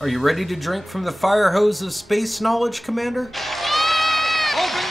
Are you ready to drink from the fire hose of space knowledge, Commander? Open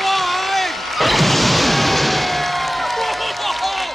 wide!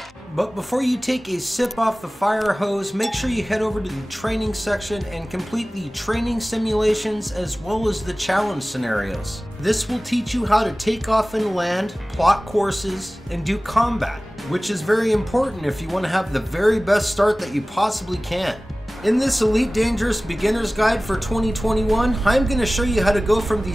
But before you take a sip off the fire hose, make sure you head over to the training section and complete the training simulations as well as the challenge scenarios. This will teach you how to take off and land, plot courses, and do combat, which is very important if you want to have the very best start that you possibly can. In this Elite Dangerous Beginner's Guide for 2021, I'm going to show you how to go from the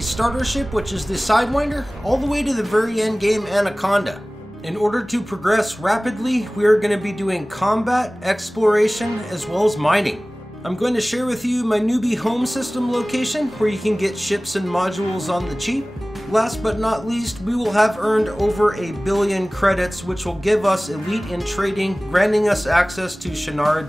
starter ship, which is the Sidewinder, all the way to the very end game Anaconda. In order to progress rapidly, we are going to be doing combat, exploration, as well as mining. I'm going to share with you my newbie home system location where you can get ships and modules on the cheap. Last but not least, we will have earned over a billion credits, which will give us elite in trading, granting us access to Shinrarta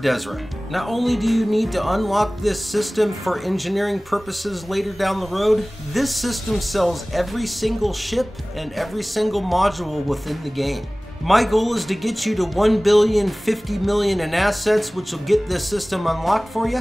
Dezhra. Not only do you need to unlock this system for engineering purposes later down the road, this system sells every single ship and every single module within the game. My goal is to get you to 1 billion 50 million in assets, which will get this system unlocked for you.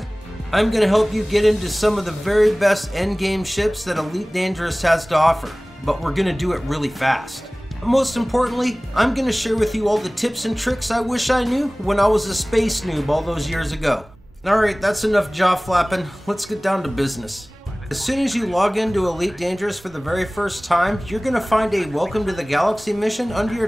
I'm going to help you get into some of the very best endgame ships that Elite Dangerous has to offer, but we're going to do it really fast. Most importantly, I'm going to share with you all the tips and tricks I wish I knew when I was a space noob all those years ago. Alright, that's enough jaw flapping. Let's get down to business. As soon as you log into Elite Dangerous for the very first time, you're going to find a Welcome to the Galaxy mission under your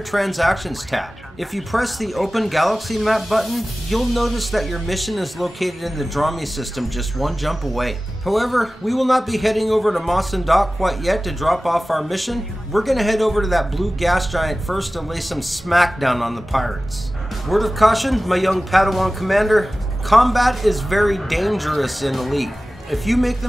Transactions tab. If you press the Open Galaxy Map button, you'll notice that your mission is located in the Dromi system just one jump away. However, we will not be heading over to Mawson Dock quite yet to drop off our mission. We're going to head over to that blue gas giant first to lay some smackdown on the pirates. Word of caution, my young Padawan commander, combat is very dangerous in Elite. If you make the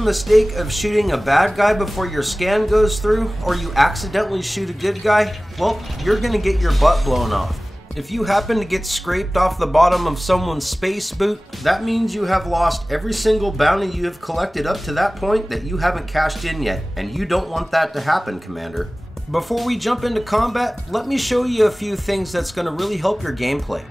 mistake of shooting a bad guy before your scan goes through, or you accidentally shoot a good guy, well, you're gonna get your butt blown off. If you happen to get scraped off the bottom of someone's space boot, that means you have lost every single bounty you have collected up to that point that you haven't cashed in yet, and you don't want that to happen, Commander. Before we jump into combat, let me show you a few things that's going to really help your gameplay.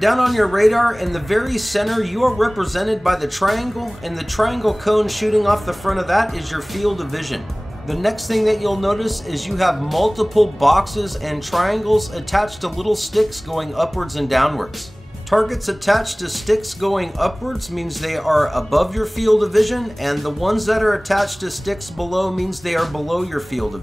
Down on your radar in the very center, you are represented by the triangle, and the triangle cone shooting off the front of that is your field of vision. The next thing that you'll notice is you have multiple boxes and triangles attached to little sticks going upwards and downwards. Targets attached to sticks going upwards means they are above your field of vision, and the ones that are attached to sticks below means they are below your field of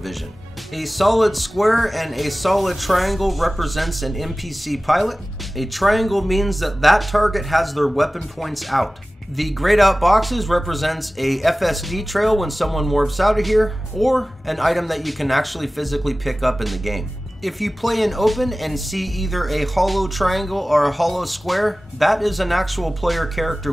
vision. A solid square and a solid triangle represents an NPC pilot. A triangle means that that target has their weapon points out. The grayed out boxes represents a FSD trail when someone warps out of here, or an item that you can actually physically pick up in the game. If you play in open and see either a hollow triangle or a hollow square, that is an actual player character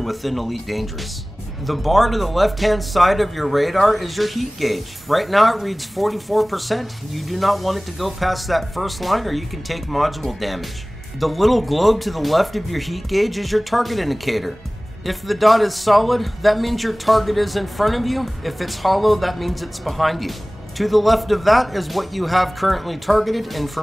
within Elite Dangerous. The bar to the left hand side of your radar is your heat gauge. Right now it reads 44%. You do not want it to go past that first line or you can take module damage. The little globe to the left of your heat gauge is your target indicator. If the dot is solid, that means your target is in front of you. If it's hollow, that means it's behind you. To the left of that is what you have currently targeted, and for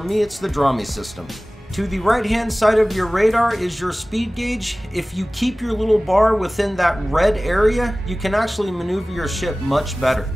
me it's the Dromi system. To the right hand side of your radar is your speed gauge. If you keep your little bar within that red area, you can actually maneuver your ship much better.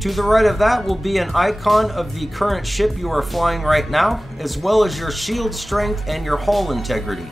To the right of that will be an icon of the current ship you are flying right now, as well as your shield strength and your hull integrity.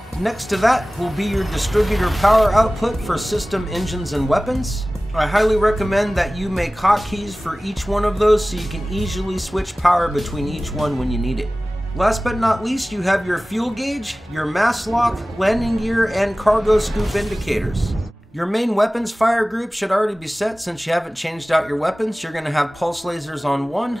Next to that will be your distributor power output for system engines and weapons. I highly recommend that you make hotkeys for each one of those so you can easily switch power between each one when you need it. Last but not least, you have your fuel gauge, your mass lock, landing gear, and cargo scoop indicators. Your main weapons fire group should already be set since you haven't changed out your weapons. You're going to have pulse lasers on one.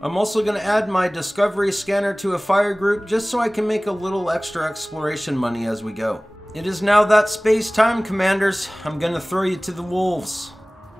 I'm also going to add my discovery scanner to a fire group just so I can make a little extra exploration money as we go. It is now that space time, commanders. I'm going to throw you to the wolves.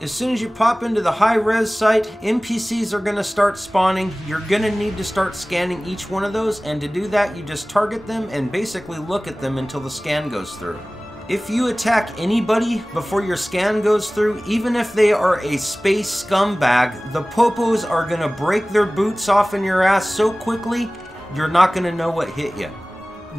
As soon as you pop into the high res site, NPCs are going to start spawning. You're going to need to start scanning each one of those, and to do that, you just target them and basically look at them until the scan goes through. If you attack anybody before your scan goes through, even if they are a space scumbag, the popos are going to break their boots off in your ass so quickly, you're not going to know what hit you.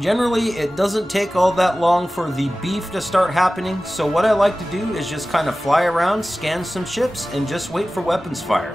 Generally, it doesn't take all that long for the beef to start happening, so what I like to do is just kind of fly around, scan some ships, and just wait for weapons fire.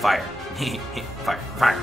fire. fire. Fire.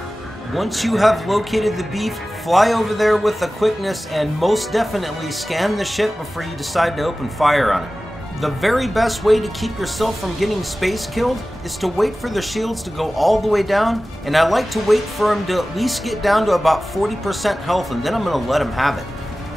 Once you have located the beef, fly over there with a quickness and most definitely scan the ship before you decide to open fire on it. The very best way to keep yourself from getting space killed is to wait for the shields to go all the way down, and I like to wait for them to at least get down to about 40% health, and then I'm going to let them have it.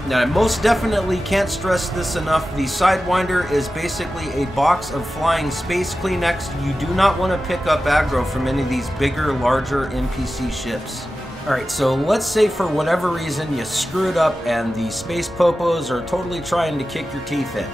Now, I most definitely can't stress this enough. The Sidewinder is basically a box of flying space Kleenex. You do not want to pick up aggro from any of these bigger, larger NPC ships. Alright, so let's say for whatever reason you screwed up and the space popos are totally trying to kick your teeth in.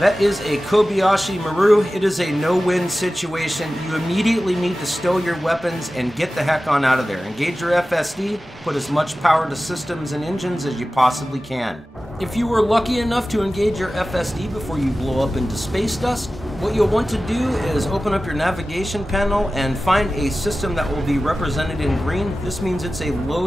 That is a Kobayashi Maru. It is a no-win situation. You immediately need to stow your weapons and get the heck on out of there. Engage your FSD, put as much power to systems and engines as you possibly can. If you were lucky enough to engage your FSD before you blow up into space dust, what you'll want to do is open up your navigation panel and find a system that will be represented in green. This means it's a low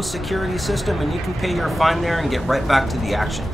security system and you can pay your fine there and get right back to the action.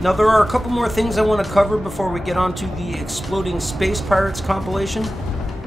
Now there are a couple more things I want to cover before we get on to the Exploding Space Pirates compilation.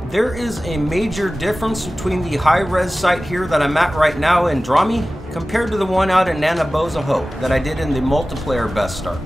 There is a major difference between the high-res site here that I'm at right now in Dromi compared to the one out in Nanabozaho that I did in the multiplayer best start.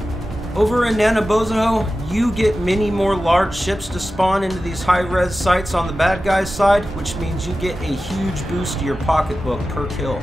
Over in Nanabozaho, you get many more large ships to spawn into these high-res sites on the bad guys side, which means you get a huge boost to your pocketbook per kill.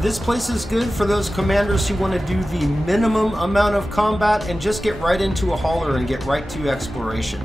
This place is good for those commanders who want to do the minimum amount of combat and just get right into a hauler and get right to exploration.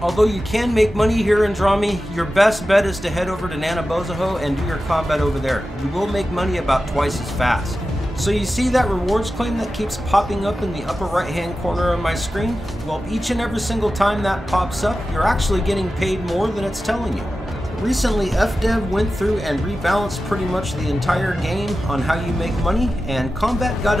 Although you can make money here in Dromi, your best bet is to head over to Nanabozaho and do your combat over there. You will make money about twice as fast. So you see that rewards claim that keeps popping up in the upper right hand corner of my screen? Well, each and every single time that pops up, you're actually getting paid more than it's telling you. Recently, FDev went through and rebalanced pretty much the entire game on how you make money, and Combat got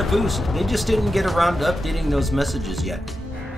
a boost. They just didn't get around to updating those messages yet.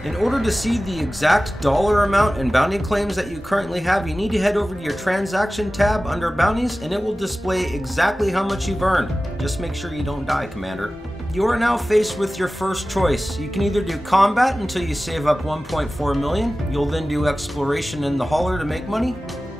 In order to see the exact dollar amount and bounty claims that you currently have, you need to head over to your transaction tab under bounties and it will display exactly how much you've earned. Just make sure you don't die, Commander. You are now faced with your first choice. You can either do combat until you save up 1.4 million, you'll then do exploration in the hauler to make money,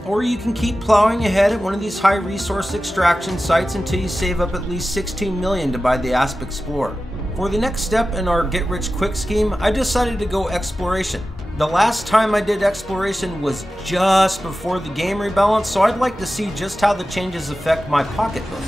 or you can keep plowing ahead at one of these high resource extraction sites until you save up at least 16 million to buy the Asp Explorer. For the next step in our get rich quick scheme, I decided to go exploration. The last time I did exploration was just before the game rebalance, so I'd like to see just how the changes affect my pocketbook.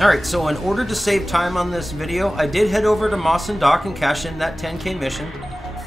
Alright, so in order to save time on this video, I did head over to Mawson Dock and cash in that 10k mission.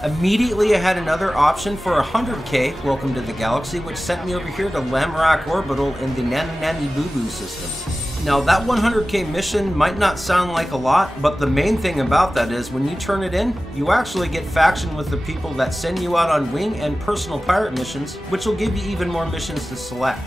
Immediately I had another option for 100k, Welcome to the Galaxy, which sent me over here to Lamrak Orbital in the Nani Nani Boo Boo system. Now that 100k mission might not sound like a lot, but the main thing about that is when you turn it in, you actually get faction with the people that send you out on wing and personal pirate missions, which will give you even more missions to select.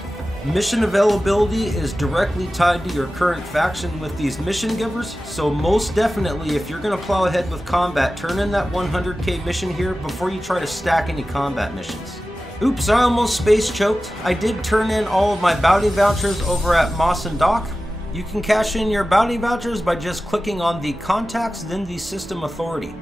Mission availability is directly tied to your current faction with these mission givers, so most definitely if you're going to plow ahead with combat, turn in that 100k mission here before you try to stack any combat missions. Oops, I almost space choked. I did turn in all of my bounty vouchers over at Mawson Dock. You can cash in your bounty vouchers by just clicking on the contacts, then the system authority.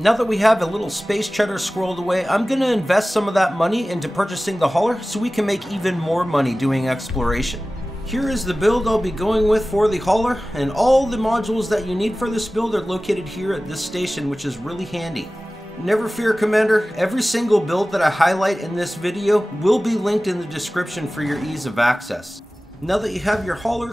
Now that we have a little space cheddar scrolled away, I'm going to invest some of that money into purchasing the hauler so we can make even more money doing exploration. Here is the build I'll be going with for the hauler, and all the modules that you need for this build are located here at this station, which is really handy. Never fear, Commander, every single build that I highlight in this video will be linked in the description for your ease of access. Now that you have your hauler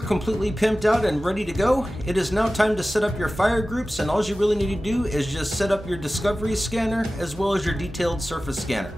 completely pimped out and ready to go, it is now time to set up your fire groups and all you really need to do is just set up your discovery scanner as well as your detailed surface scanner.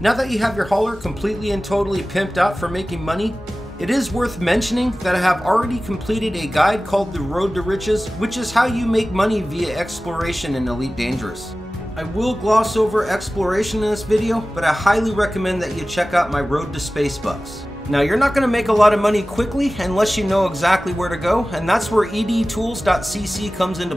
Now that you have your hauler completely and totally pimped out for making money, it is worth mentioning that I have already completed a guide called The Road to Riches, which is how you make money via exploration in Elite Dangerous. I will gloss over exploration in this video, but I highly recommend that you check out my Road to Space Bucks. Now you're not going to make a lot of money quickly unless you know exactly where to go, and that's where edtools.cc comes into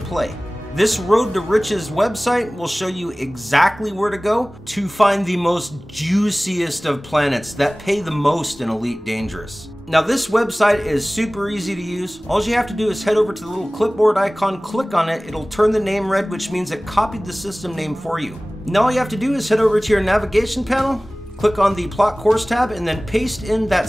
play. This Road to Riches website will show you exactly where to go to find the most juiciest of planets that pay the most in Elite Dangerous. Now this website is super easy to use. All you have to do is head over to the little clipboard icon, click on it, it'll turn the name red, which means it copied the system name for you. Now all you have to do is head over to your navigation panel, click on the plot course tab, and then paste in that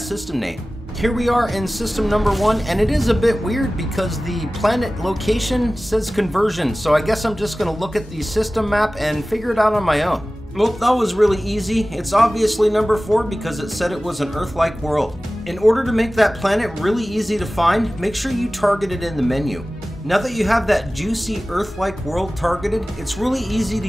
system name. Here we are in system number one, and it is a bit weird because the planet location says conversion, so I guess I'm just gonna look at the system map and figure it out on my own. Well, that was really easy. It's obviously number 4 because it said it was an Earth-like world. In order to make that planet really easy to find, make sure you target it in the menu. Now that you have that juicy Earth-like world targeted, it's really easy to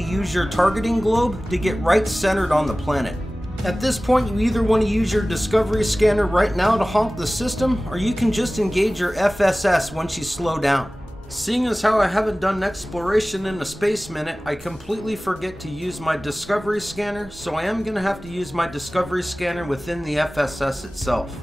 use your targeting globe to get right centered on the planet. At this point, you either want to use your Discovery Scanner right now to honk the system, or you can just engage your FSS once you slow down. Seeing as how I haven't done exploration in a space minute, I completely forget to use my Discovery Scanner, so I am going to have to use my Discovery Scanner within the FSS itself.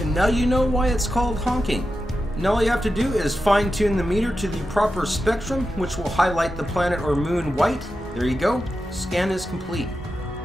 And now you know why it's called honking. Now all you have to do is fine tune the meter to the proper spectrum, which will highlight the planet or moon white. There you go, scan is complete.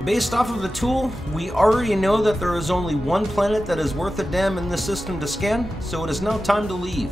Based off of the tool, we already know that there is only one planet that is worth a damn in the system to scan, so it is now time to leave.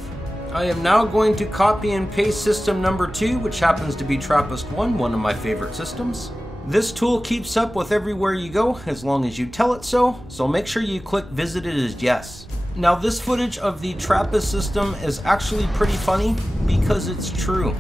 I am now going to copy and paste system number 2, which happens to be TRAPPIST-1, one of my favorite systems. This tool keeps up with everywhere you go, as long as you tell it so, so make sure you click visit it as yes. Now this footage of the TRAPPIST system is actually pretty funny, because it's true.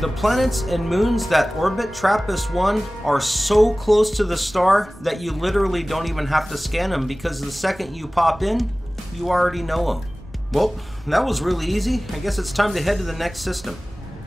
The planets and moons that orbit TRAPPIST-1 are so close to the star that you literally don't even have to scan them because the second you pop in, you already know them. Well, that was really easy. I guess it's time to head to the next system.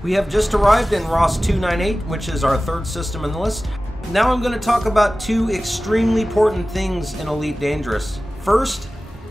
We have just arrived in Ross 298, which is our third system in the list. Now I'm going to talk about two extremely important things in Elite Dangerous. First,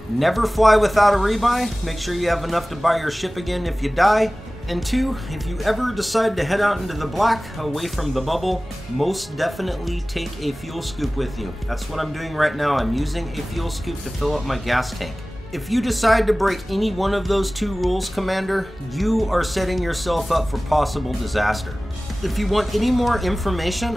never fly without a rebuy. Make sure you have enough to buy your ship again if you die. And two, if you ever decide to head out into the black, away from the bubble, most definitely take a fuel scoop with you. That's what I'm doing right now. I'm using a fuel scoop to fill up my gas tank. If you decide to break any one of those two rules, Commander, you are setting yourself up for possible disaster. If you want any more information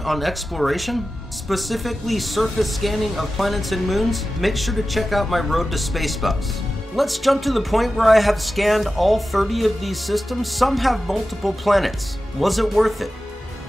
on exploration, specifically surface scanning of planets and moons, make sure to check out my Road to Space Bucks. Let's jump to the point where I have scanned all 30 of these systems. Some have multiple planets. Was it worth it?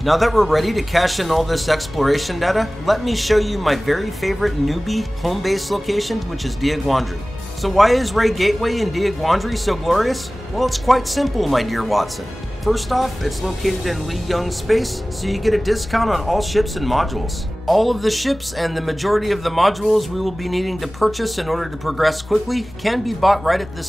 Now that we're ready to cash in all this exploration data, let me show you my very favorite newbie home base location, which is Diaguandri. So why is Ray Gateway in Diaguandri so glorious? Well, it's quite simple, my dear Watson. First off, it's located in Lee Young space, so you get a discount on all ships and modules. All of the ships and the majority of the modules we will be needing to purchase in order to progress quickly can be bought right at this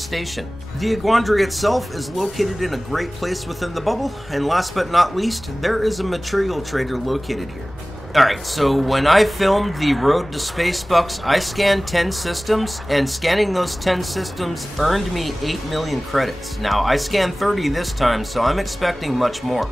station. Diaguandri itself is located in a great place within the bubble, and last but not least, there is a material trader located here. Alright, so when I filmed the Road to Space Bucks, I scanned 10 systems, and scanning those 10 systems earned me 8 million credits. Now, I scanned 30 this time, so I'm expecting much more.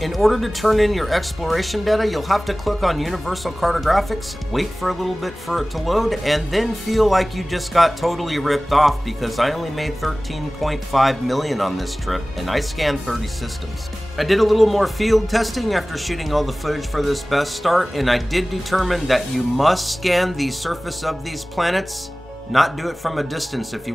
In order to turn in your exploration data, you'll have to click on Universal Cartographics, wait for a little bit for it to load, and then feel like you just got totally ripped off because I only made 13.5 million on this trip, and I scanned 30 systems. I did a little more field testing after shooting all the footage for this best start, and I did determine that you must scan the surface of these planets, not do it from a distance if you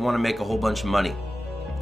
want to make a whole bunch of money.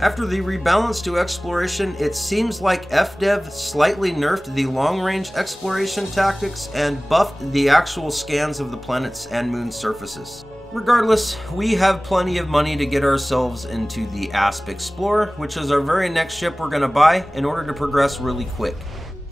After the rebalance to exploration, it seems like FDev slightly nerfed the long-range exploration tactics and buffed the actual scans of the planets and moon surfaces. Regardless, we have plenty of money to get ourselves into the ASP Explorer, which is our very next ship we're going to buy in order to progress really quick.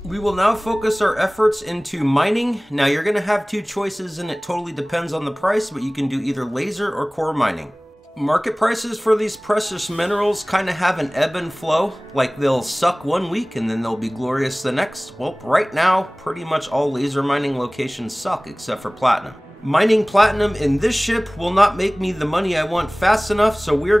We will now focus our efforts into mining. Now you're going to have two choices and it totally depends on the price, but you can do either laser or core mining market prices for these precious minerals kind of have an ebb and flow. Like they'll suck one week and then they'll be glorious the next. Well, right now, pretty much all laser mining locations suck except for platinum. Mining platinum in this ship will not make me the money I want fast enough, so we're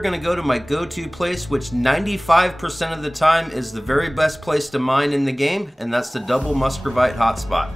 going to go to my go-to place, which 95% of the time is the very best place to mine in the game, and that's the Double Muscovite Hotspot.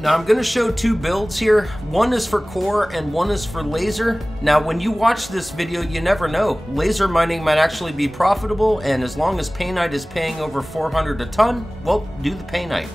Now I'm going to show two builds here. One is for core and one is for laser. Now when you watch this video, you never know. Laser mining might actually be profitable and as long as Painite is paying over 400 a ton, well, do the Painite.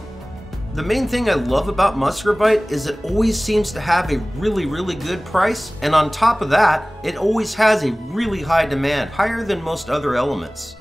The main thing I love about muscovite is it always seems to have a really, really good price, and on top of that, it always has a really high demand, higher than most other elements.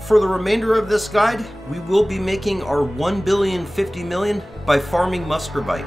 For the remainder of this guide, we will be making our 1 billion 50 million by farming muscovite.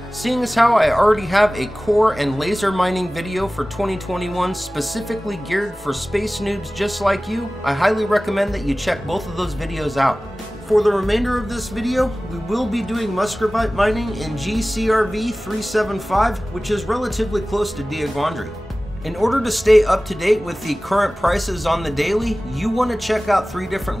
Seeing as how I already have a core and laser mining video for 2021 specifically geared for space noobs just like you, I highly recommend that you check both of those videos out. For the remainder of this video, we will be doing muscovite mining in GCRV 375, which is relatively close to Diaguandri. In order to stay up to date with the current prices on the daily, you want to check out three different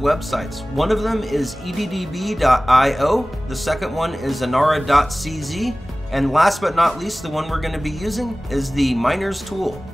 websites. One of them is eddb.io, the second one is inara.cz, and last but not least, the one we're going to be using is the Miner's Tool.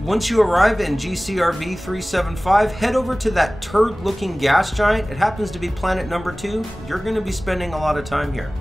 Once you arrive in GCRV 375, head over to that turd looking gas giant. It happens to be planet number two. You're going to be spending a lot of time here.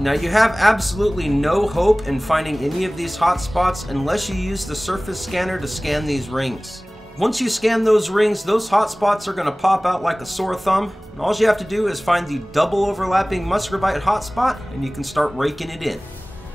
Now you have absolutely no hope in finding any of these hotspots unless you use the surface scanner to scan these rings. Once you scan those rings, those hotspots are going to pop out like a sore thumb. And all you have to do is find the double overlapping muscovite hotspot and you can start raking it in.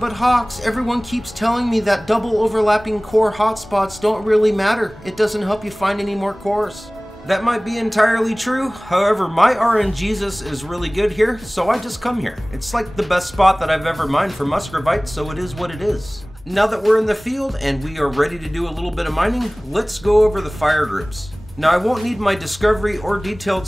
But Hawkes, everyone keeps telling me that double overlapping core hotspots don't really matter. It doesn't help you find any more cores. That might be entirely true, however my RNGesus is really good here, so I just come here. It's like the best spot that I've ever mined for muscovite, so it is what it is. Now that we're in the field and we are ready to do a little bit of mining, let's go over the fire groups. Now I won't need my discovery or detailed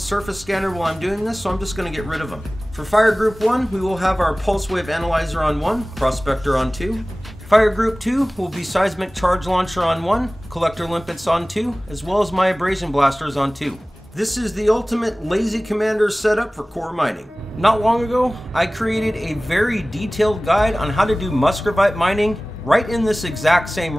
surface scanner while I'm doing this, so I'm just going to get rid of them. For fire group 1, we will have our pulse wave analyzer on 1, prospector on 2. Fire group 2 will be seismic charge launcher on 1, collector limpets on 2, as well as my abrasion blasters on 2. This is the ultimate lazy commander setup for core mining. Not long ago, I created a very detailed guide on how to do muscovite mining right in this exact same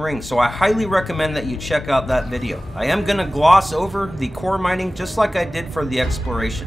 ring, so I highly recommend that you check out that video. I am going to gloss over the core mining just like I did for the exploration.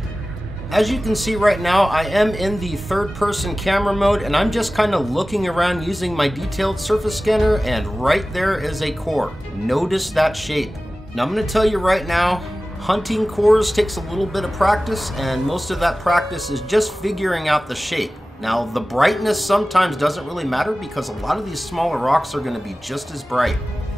As you can see right now, I am in the third person camera mode and I'm just kind of looking around using my detailed surface scanner and right there is a core. Notice that shape. Now I'm going to tell you right now, hunting cores takes a little bit of practice and most of that practice is just figuring out the shape. Now, the brightness sometimes doesn't really matter because a lot of these smaller rocks are going to be just as bright.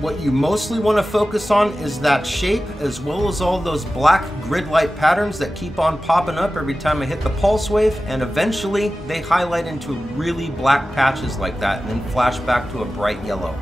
What you mostly want to focus on is that shape as well as all those black grid-like patterns that keep on popping up every time I hit the pulse wave and eventually they highlight into really black patches like that and then flash back to a bright yellow.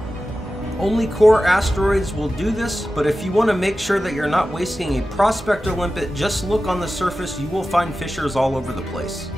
Only core asteroids will do this, but if you want to make sure that you're not wasting a prospector limpet, just look on the surface, you will find fissures all over the place.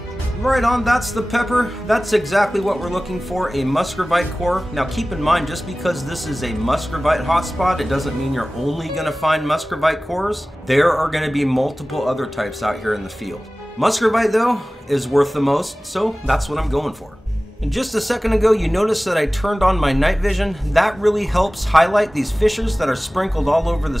Right on, that's the pepper. That's exactly what we're looking for, a muscovite core. Now keep in mind, just because this is a muscovite hotspot, it doesn't mean you're only gonna find muscovite cores. There are gonna be multiple other types out here in the field. Muscovite though, is worth the most, so that's what I'm going for. And just a second ago, you noticed that I turned on my night vision. That really helps highlight these fissures that are sprinkled all over the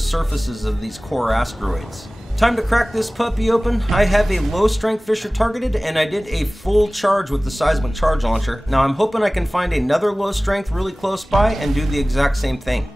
surfaces of these core asteroids. Time to crack this puppy open. I have a low strength fissure targeted and I did a full charge with the seismic charge launcher. Now I'm hoping I can find another low strength really close by and do the exact same thing.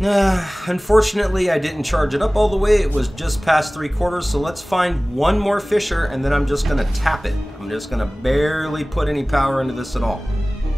Uh, unfortunately, I didn't charge it up all the way. It was just past three quarters. So let's find one more fissure and then I'm just gonna tap it. I'm just gonna barely put any power into this at all.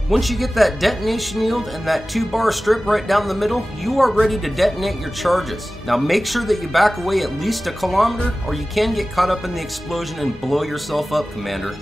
Once you get that detonation yield and that two bar strip right down the middle, you are ready to detonate your charges. Now make sure that you back away at least a kilometer or you can get caught up in the explosion and blow yourself up, Commander.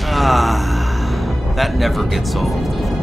Ah, that never gets old.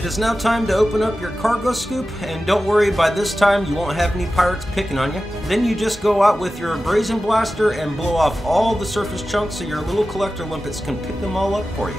It is now time to open up your cargo scoop, and don't worry, by this time you won't have any pirates picking on you. Then you just go out with your abrasion blaster and blow off all the surface chunks so your little collector limpets can pick them all up for you.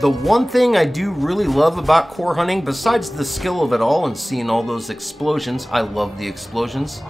The one thing I do really love about core hunting, besides the skill of it all and seeing all those explosions, I love the explosions,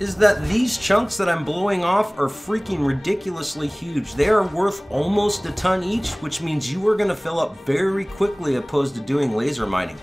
is that these chunks that I'm blowing off are freaking ridiculously huge. They are worth almost a ton each, which means you are going to fill up very quickly opposed to doing laser mining.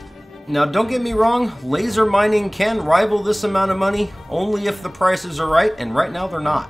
Now don't get me wrong, laser mining can rival this amount of money only if the prices are right, and right now they're not.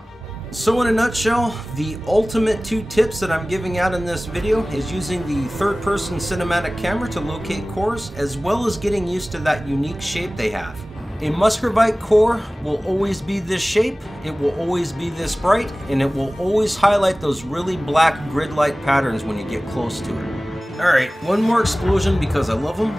So in a nutshell, the ultimate two tips that I'm giving out in this video is using the third person cinematic camera to locate cores, as well as getting used to that unique shape they have. A Muscovite core will always be this shape, it will always be this bright, and it will always highlight those really black grid-like patterns when you get close to it. Alright, one more explosion because I love them.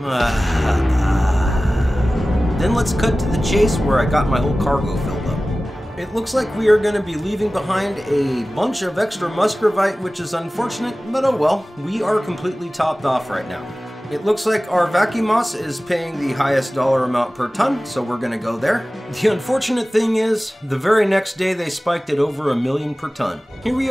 then let's cut to the chase where I got my whole cargo filled up. It looks like we are going to be leaving behind a bunch of extra muscovite, which is unfortunate, but oh well, we are completely topped off right now. It looks like our vacuum moss is paying the highest dollar amount per ton, so we're to go there. The unfortunate thing is, the very next day they spiked at over a million per ton. Here we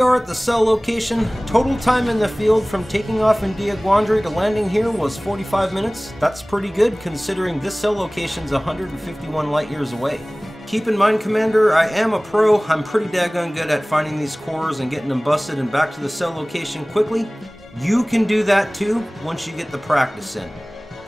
are at the sell location. Total time in the field from taking off in Diaguandri to landing here was 45 minutes. That's pretty good considering this sell location is 151 light years away. Keep in mind, Commander, I am a pro. I'm pretty daggone good at finding these cores and getting them busted and back to the sell location quickly. You can do that too once you get the practice in.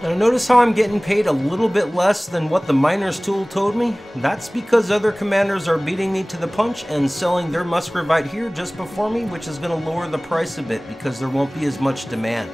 Now notice how I'm getting paid a little bit less than what the miner's tool told me? That's because other commanders are beating me to the punch and selling their muscovite here just before me, which is going to lower the price a bit because there won't be as much demand.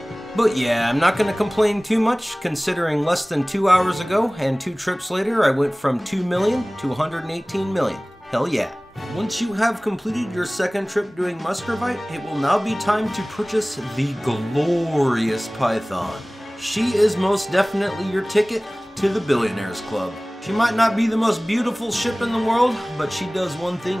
But yeah, I'm not going to complain too much considering less than two hours ago and two trips later I went from 2 million to 118 million. Hell yeah. Once you have completed your second trip doing muscovite, it will now be time to purchase the glorious Python. She is most definitely your ticket to the Billionaires Club. She might not be the most beautiful ship in the world, but she does one thing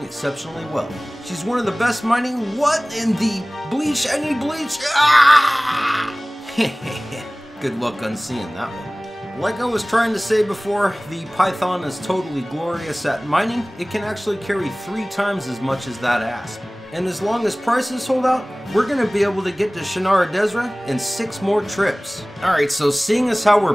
exceptionally well. She's one of the best mining. What in the bleach? Any bleach. Ah! Good luck on seeing that one. Like I was trying to say before, the Python is totally glorious at mining. It can actually carry three times as much as that asp. And as long as prices hold out, we're going to be able to get to Shinrarta Dezhra in six more trips. Alright, so seeing as how we're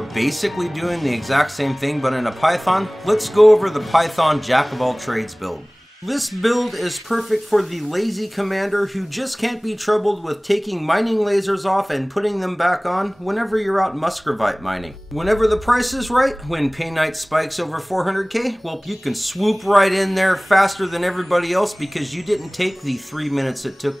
basically doing the exact same thing but in a Python, let's go over the Python Jack of all trades build. This build is perfect for the lazy commander who just can't be troubled with taking mining lasers off and putting them back on whenever you're out muscovite mining. Whenever the price is right, when Painite spikes over 400k, well you can swoop right in there faster than everybody else because you didn't take the 3 minutes it took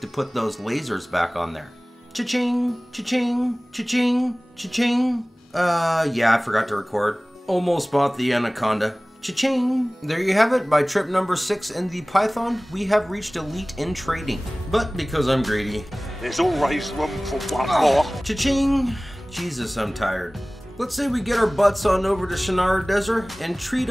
to put those lasers back on there. Cha-ching, cha-ching, cha-ching, cha-ching. Uh, yeah, I forgot to record. Almost bought the Anaconda. Cha-ching! There you have it. By trip number six in the Python, we have reached elite in trading. But because I'm greedy... There's always room for one ah. more. Cha-ching! Jesus, I'm tired. Let's say we get our butts on over to Shinrarta Dezhra and treat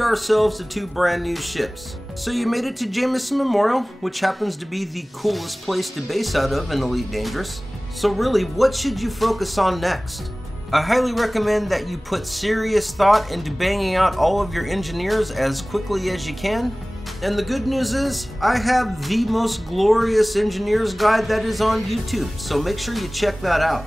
ourselves to two brand new ships. So you made it to Jameson Memorial, which happens to be the coolest place to base out of in Elite Dangerous. So really, what should you focus on next? I highly recommend that you put serious thought into banging out all of your engineers as quickly as you can. And the good news is, I have the most glorious engineer's guide that is on YouTube, so make sure you check that out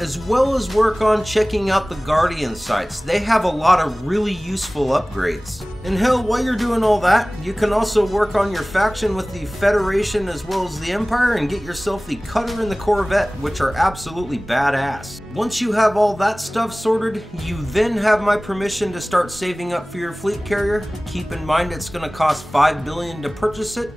as well as work on checking out the Guardian sites. They have a lot of really useful upgrades. And hell, while you're doing all that, you can also work on your faction with the Federation as well as the Empire and get yourself the Cutter and the Corvette, which are absolutely badass. Once you have all that stuff sorted, you then have my permission to start saving up for your fleet carrier. Keep in mind it's going to cost 5 billion to purchase it,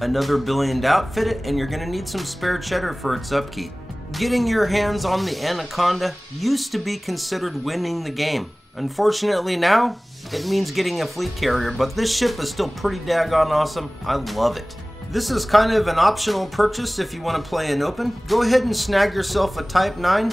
another billion to outfit it, and you're going to need some spare cheddar for its upkeep. Getting your hands on the Anaconda used to be considered winning the game. Unfortunately now, it means getting a fleet carrier, but this ship is still pretty daggone awesome. I love it. This is kind of an optional purchase if you want to play in open. Go ahead and snag yourself a Type 9.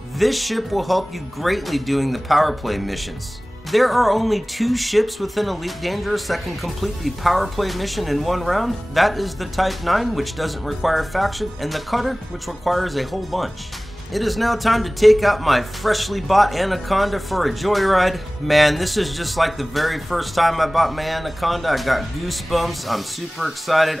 This ship will help you greatly doing the power play missions. There are only two ships within Elite Dangerous that can complete the power play mission in one round. That is the Type 9, which doesn't require faction, and the Cutter, which requires a whole bunch. It is now time to take out my freshly bought Anaconda for a joyride. Man, this is just like the very first time I bought my Anaconda. I got goosebumps. I'm super excited.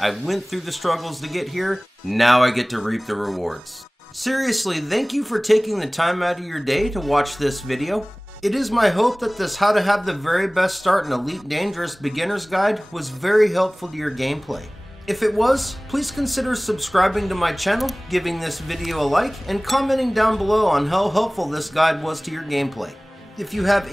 I went through the struggles to get here. Now I get to reap the rewards. Seriously, thank you for taking the time out of your day to watch this video. It is my hope that this How to Have the Very Best Start in Elite Dangerous Beginner's Guide was very helpful to your gameplay. If it was, please consider subscribing to my channel, giving this video a like, and commenting down below on how helpful this guide was to your gameplay. If you have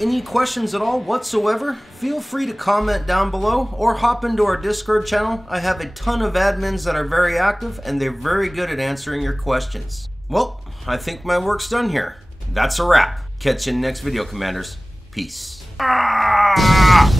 any questions at all whatsoever, feel free to comment down below or hop into our Discord channel. I have a ton of admins that are very active and they're very good at answering your questions. Well, I think my work's done here. That's a wrap. Catch you next video, Commanders. Peace. Ah!